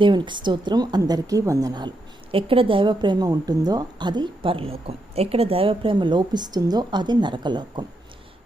దేవునికి స్తోత్రం అందరికీ వందనాలు. ఎక్కడ దైవ ప్రేమ ఉంటుందో అది పరలోకం. ఎక్కడ దైవ ప్రేమ లోపిస్తుందో అది నరకలోకం.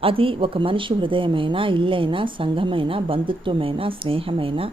అది ఒక మనిషి హృదయమైన ఇల్లైన సంఘమైన బంధుత్వమైన స్నేహమైన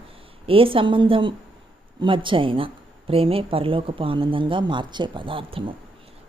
ఏ సంబంధం మధ్య అయినా ప్రేమే పరలోకపు ఆనందంగా మార్చే పదార్థము.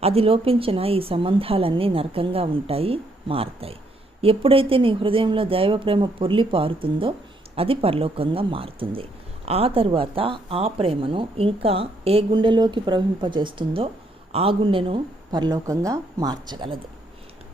అది లోపించిన ఈ సంబంధాలన్నీ నరకంగా ఉంటాయి మారుతాయి. ఎప్పుడైతే నీ హృదయంలో దైవ ప్రేమ పొర్లి పారుతుందో అది పరలోకంగా మారుతుంది. ఆ తర్వాత ఆ ప్రేమను ఇంకా ఏ గుండెలోకి ప్రవహింపజేస్తుందో ఆ గుండెను పరలోకంగా మార్చగలదు.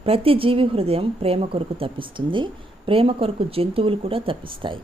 ప్రతి జీవి హృదయం ప్రేమ కొరకు తప్పిస్తుంది. ప్రేమ కొరకు జంతువులు కూడా తప్పిస్తాయి.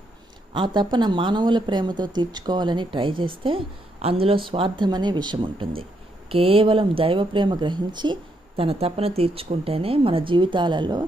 ఆ తపన మానవుల ప్రేమతో తీర్చుకోవాలని ట్రై చేస్తే అందులో స్వార్థం అనే విషయం ఉంటుంది కేవలం దైవ ప్రేమ గ్రహించి తన తపన తీర్చుకుంటేనే మన జీవితాలలో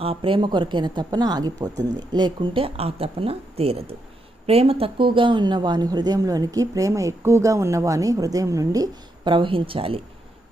ఆ ప్రేమ కొరకైన తపన ఆగిపోతుంది. లేకుంటే ఆ తపన తీరదు. ప్రేమ తక్కువగా ఉన్నవాని హృదయంలోనికి ప్రేమ ఎక్కువగా ఉన్నవాని హృదయం నుండి ప్రవహించాలి.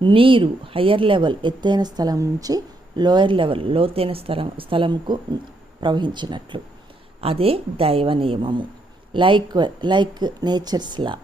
నీరు హయ్యర్ లెవెల్ ఎత్తైన స్థలం నుంచి లోయర్ లెవెల్ లోతైన స్థలం స్థలంకు ప్రవహించినట్లు. అదే దైవ నియమము. లైక్ లైక్ నేచర్స్లా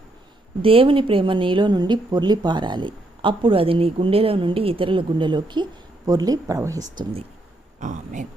దేవుని ప్రేమ నీలో నుండి పొర్లి పారాలి. అప్పుడు అది నీ గుండెలో నుండి ఇతరుల గుండెలోకి పొర్లి ప్రవహిస్తుంది. ఆమెన్.